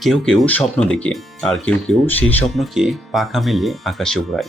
কেউ কেউ স্বপ্ন দেখে, আর কেউ কেউ সেই স্বপ্নকে পাখা মেলে আকাশে উড়ায়।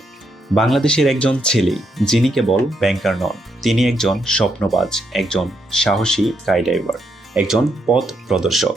বাংলাদেশের একজন ছেলে, যিনি কেবল ব্যাংকার নন, তিনি একজন স্বপ্নবাজ, একজন সাহসী স্কাইডাইভার একজন পথ প্রদর্শক।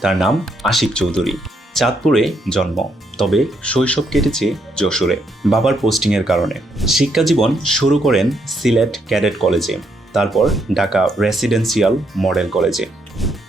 তার নাম আশিক চৌধুরী। চাঁদপুরে জন্ম, তবে শৈশব কেটেছে যশোরে, বাবার পোস্টিংয়ের কারণে। শিক্ষা জীবন শুরু করেন সিলেট ক্যাডেট কলেজে, তারপর ঢাকা রেসিডেন্সিয়াল মডেল কলেজে।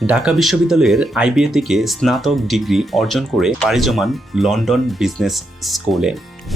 ঢাকা বিশ্ববিদ্যালয়ের আইবিএ থেকে স্নাতক ডিগ্রি অর্জন করে পাড়ি জমান লন্ডন বিজনেস স্কুলে।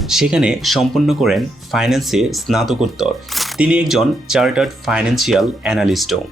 সেখানে সম্পন্ন করেন ফাইন্যান্সে স্নাতকোত্তর। তিনি একজন চার্টার্ড ফাইন্যান্সিয়াল অ্যানালিস্টও।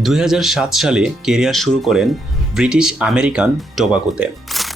দু হাজার সাত সালে কেরিয়ার শুরু করেন ব্রিটিশ আমেরিকান টোবাকোতে।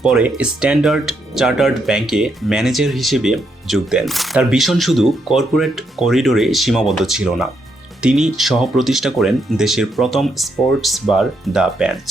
পরে স্ট্যান্ডার্ড চার্টার্ড ব্যাংকে ম্যানেজার হিসেবে যোগ দেন। তার ভীষণ শুধু কর্পোরেট করিডোরে সীমাবদ্ধ ছিল না। তিনি সহ প্রতিষ্ঠা করেন দেশের প্রথম স্পোর্টস বার দ্য প্যাঞ্চ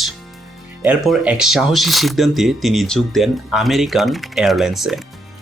এরপর এক সাহসী সিদ্ধান্তে তিনি যোগ দেন আমেরিকান এয়ারলাইন্সে।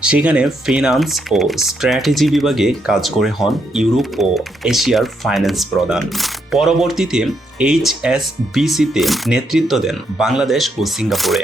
সেখানে ফিনান্স ও স্ট্র্যাটেজি বিভাগে কাজ করে হন ইউরোপ ও এশিয়ার ফাইন্যান্স প্রধান। পরবর্তীতে এইচ এস বিসিতে নেতৃত্ব দেন বাংলাদেশ ও সিঙ্গাপুরে।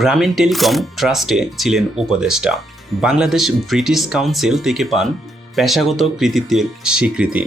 গ্রামীণ টেলিকম ট্রাস্টে ছিলেন উপদেষ্টা। বাংলাদেশ ব্রিটিশ কাউন্সিল থেকে পান পেশাগত কৃতিত্বের স্বীকৃতি।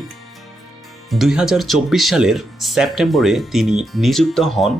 দুই হাজার চব্বিশ সালের সেপ্টেম্বরে তিনি নিযুক্ত হন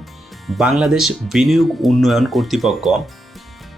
বাংলাদেশ বিনিয়োগ উন্নয়ন কর্তৃপক্ষ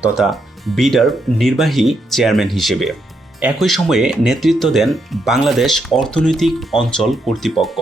তথা বিডার নির্বাহী চেয়ারম্যান হিসেবে। একই সময়ে নেতৃত্ব দেন বাংলাদেশ অর্থনৈতিক অঞ্চল কর্তৃপক্ষ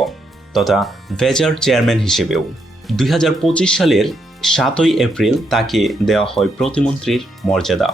তথা ভেজার চেয়ারম্যান হিসেবেও। দুই হাজার পঁচিশ সালের সাতই এপ্রিল তাকে দেওয়া হয় প্রতিমন্ত্রীর মর্যাদা।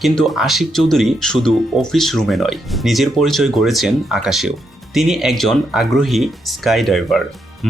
কিন্তু আশিক চৌধুরী শুধু অফিস রুমে নয়, নিজের পরিচয় গড়েছেন আকাশেও। তিনি একজন আগ্রহী স্কাই ডাইভার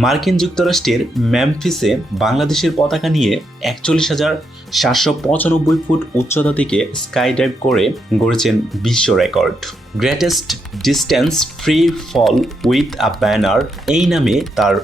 মার্কিন যুক্তরাষ্ট্রের ম্যামফিসে বাংলাদেশের পতাকা নিয়ে একচল্লিশ হাজার সাতশো পঁচানব্বই ফুট উচ্চতা থেকে স্কাই ডাইভ করে গড়েছেন বিশ্ব record. Greatest distance free fall with a banner এই নামে তার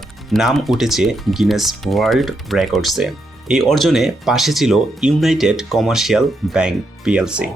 নাম উঠেছে গিনেস ওয়ার্ল্ড রেকর্ডসে। এই অর্জনে পাশে ছিল ইউনাইটেড কমার্শিয়াল ব্যাংক, পিএলসি।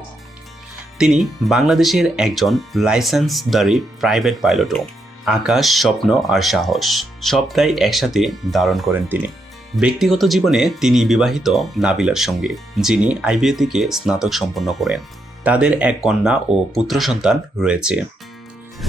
তিনি বাংলাদেশের একজন লাইসেন্সদারি প্রাইভেট পাইলটও। আকাশ, স্বপ্ন আর সাহস সবটাই একসাথে ধারণ করেন তিনি। ব্যক্তিগত জীবনে তিনি বিবাহিত নাবিলার সঙ্গে, যিনি আইবিএ থেকে স্নাতক সম্পন্ন করেন। তাদের এক কন্যা ও পুত্র সন্তান রয়েছে।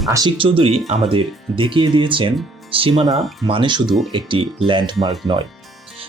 আশিক চৌধুরী আমাদের দেখিয়ে দিয়েছেন, সীমানা মানে শুধু একটি ল্যান্ডমার্ক নয়।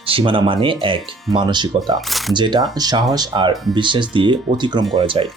সীমানা মানে এক মানসিকতা, যেটা সাহস আর বিশ্বাস দিয়ে অতিক্রম করা যায়।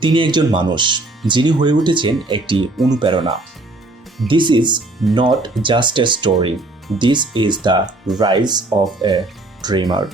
তিনি একজন মানুষ, যিনি হয়ে উঠেছেন একটি অনুপ্রেরণা। This is not just a story this is the rise of a dreamer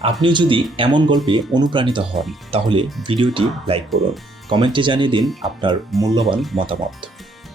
আপনিও যদি এমন গল্পে অনুপ্রাণিত হন, তাহলে ভিডিওটি লাইক করুন। কমেন্টে জানিয়ে দিন আপনার মূল্যবান মতামত।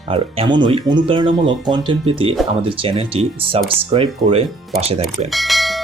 আর এমনই অনুপ্রেরণামূলক কন্টেন্ট পেতে আমাদের চ্যানেলটি সাবস্ক্রাইব করে পাশে থাকবেন।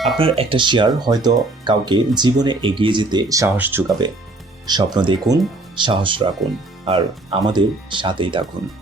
আপনার একটা শেয়ার হয়তো কাউকে জীবনে এগিয়ে যেতে সাহস যোগাবে। স্বপ্ন দেখুন সাহস রাখুন আর আমাদের সাথেই থাকুন।